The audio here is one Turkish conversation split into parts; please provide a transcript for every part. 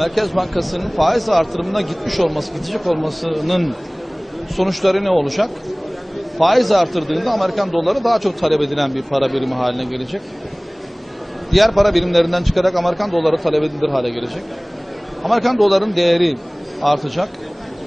Merkez Bankası'nın faiz artırımına gitmiş olması, gidecek olmasının sonuçları ne olacak? Faiz artırdığında Amerikan doları daha çok talep edilen bir para birimi haline gelecek. Diğer para birimlerinden çıkarak Amerikan doları talep edilir hale gelecek. Amerikan dolarının değeri artacak.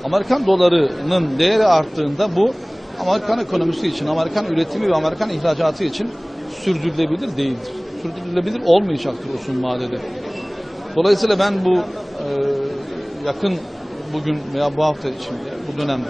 Amerikan dolarının değeri arttığında bu Amerikan ekonomisi için, Amerikan üretimi ve Amerikan ihracatı için sürdürülebilir değildir. Sürdürülebilir olmayacaktır uzun vadede. Dolayısıyla ben bu yakın bugün veya bu hafta içinde, bu dönemde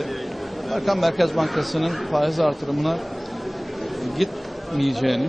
Amerikan Merkez Bankası'nın faiz artırımına gitmeyeceğini,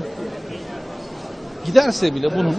giderse bile bunun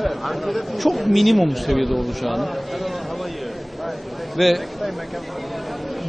çok minimum seviyede olacağını ve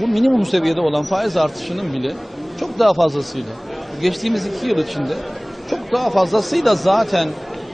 bu minimum seviyede olan faiz artışının bile çok daha fazlasıyla geçtiğimiz iki yıl içinde çok daha fazlasıyla zaten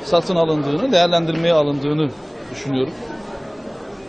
satın alındığını, değerlendirmeye alındığını düşünüyorum.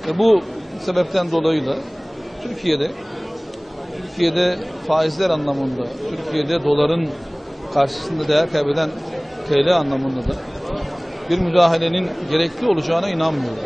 Ve bu sebepten dolayı da Türkiye'de Türkiye'de faizler anlamında, Türkiye'de doların karşısında değer kaybeden TL anlamında da bir müdahalenin gerekli olacağına inanmıyorum.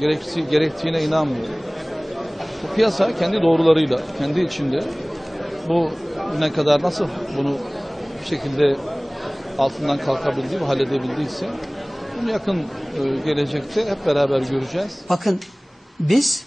Gerekti, gerektiğine inanmıyorum. Bu piyasa kendi doğrularıyla, kendi içinde bu ne kadar nasıl bunu bir şekilde altından kalkabildiği ve halledebildiyse bunu yakın e, gelecekte hep beraber göreceğiz. Bakın biz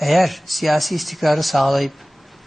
eğer siyasi istikrarı sağlayıp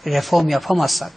reform yapamazsak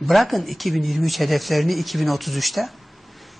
bırakın 2023 hedeflerini 2033'te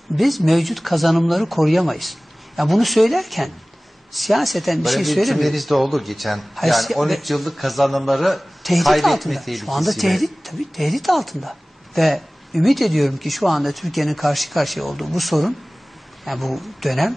biz mevcut kazanımları koruyamayız. Ya bunu söylerken siyaseten bir Böyle şey bir söylemiyorum. cümleniz de olur geçen. Hayır, yani si- 13 yıllık kazanımları Tehdit kaybetme altında. tehlikesiyle. Şu anda tehdit tabii tehdit altında. Ve ümit ediyorum ki şu anda Türkiye'nin karşı karşıya olduğu bu sorun yani bu dönem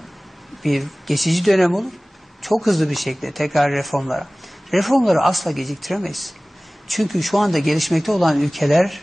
bir geçici dönem olur. Çok hızlı bir şekilde tekrar reformlara. Reformları asla geciktiremeyiz. Çünkü şu anda gelişmekte olan ülkeler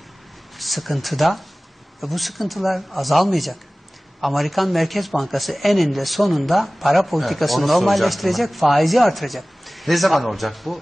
sıkıntıda ve bu sıkıntılar azalmayacak. Amerikan Merkez Bankası eninde sonunda para politikasını soracaktım normalleştirecek, faizi artıracak. Ne zaman olacak bu?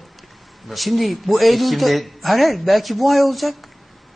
Şimdi bu Eylül'de, Ekim'de- hayır, belki bu ay olacak,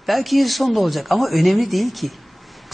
belki yıl sonunda olacak ama önemli değil ki.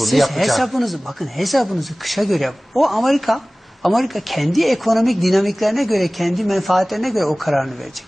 Bunu Siz yapacak. hesabınızı, bakın hesabınızı kışa göre yapın. O Amerika, Amerika kendi ekonomik dinamiklerine göre, kendi menfaatlerine göre o kararını verecek.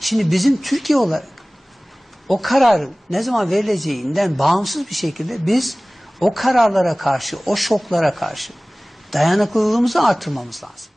Şimdi bizim Türkiye olarak o kararın ne zaman verileceğinden bağımsız bir şekilde biz o kararlara karşı, o şoklara karşı dayanıklılığımızı artırmamız lazım.